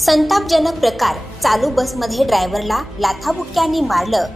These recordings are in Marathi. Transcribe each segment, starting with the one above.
संतापजनक प्रकार चालू बसमध्ये ड्रायव्हरला लाथाबुक्क्यांनी मारलं.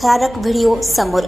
थरारक व्हिडिओ समोर.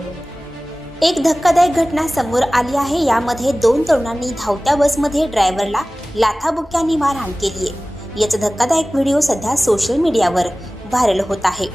एक धक्कादायक घटना समोर आली आहे. यामध्ये दोन तरुणांनी धावत्या बसमध्ये ड्रायव्हरला लाथाबुक्क्यांनी मारहाण केली आहे. याचा धक्कादायक व्हिडिओ सध्या सोशल मीडियावर व्हायरल होत आहे.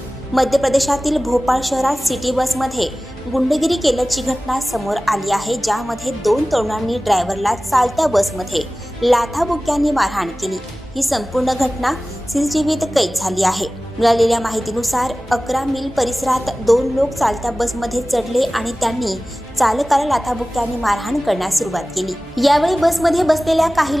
मध्य प्रदेशातील भोपाळ शहरात सिटी बसमध्ये गुंडगिरी केल्याची घटना समोर आली आहे. ज्यामध्ये दोन तरुणांनी ड्रायव्हरला चालत्या बसमध्ये लाथाबुक्क्यांनी मारहाण केली. ही संपूर्ण घटना सीसीटीव्हीत कैद झाली आहे. मिळालेल्या माहितीनुसार अकरा मिल परिसरात दोन लोक चालत्या बसमध्ये चढले आणि त्यांनी चालकाला लाथाबुक्क्यांनी मारहाण करण्यास सुरुवात केली. यावेळी बसमध्ये बसलेल्या काही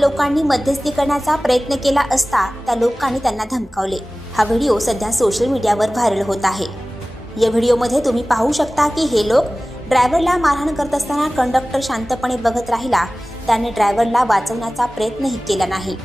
लोकांनी मध्यस्थी करण्याचा प्रयत्न केला असता त्या लोकांनी त्यांना धमकावले. हा व्हिडिओ सध्या सोशल मीडियावर व्हायरल होत आहे. या व्हिडिओमध्ये तुम्ही पाहू शकता की हे लोक ड्रायव्हरला मारहाण करत असताना कंडक्टर शांतपणे बघत राहिला. त्याने ड्रायव्हरला वाचवण्याचा प्रयत्नही केला नाही.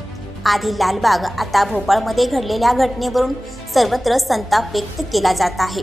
आधी लालबाग आता भोपाळमध्ये घडलेल्या घटनेवरून सर्वत्र संताप व्यक्त केला जात आहे.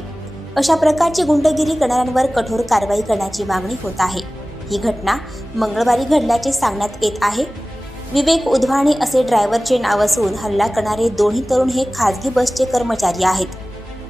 अशा प्रकारची गुंडगिरी करणाऱ्यांवर कठोर कारवाई करण्याची मागणी होत आहे. ही घटना मंगळवारी घडल्याचे सांगण्यात येत आहे. विवेक उधवाणी असे ड्रायव्हरचे नाव असून हल्ला करणारे दोन्ही तरुण हे खाजगी बसचे कर्मचारी आहेत.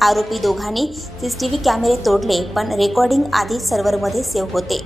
आरोपी दोघांनी सी टी व्ही कॅमेरे तोडले पण रेकॉर्डिंग आधी सर्व्हरमध्ये सेव्ह होते.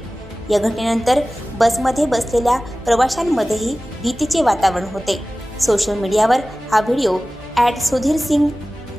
या घटनेनंतर बसमध्ये बसलेल्या प्रवाशांमध्येही भीतीचे वातावरण होते. सोशल मीडियावर हा video at Sudhir Singh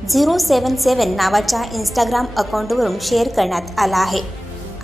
zero seven seven नावाच्या इंस्टाग्राम अकाउंटवरून शेअर करण्यात आला आहे.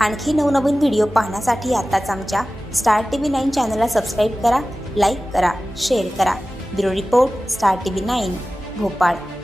आणखी नवनवीन व्हिडिओ पाहण्यासाठी आत्ताच आमच्या स्टार टी व्ही नाईन चॅनलला सबस्क्राईब करा लाईक करा शेअर करा. Bureau report star T V nine Bhopal.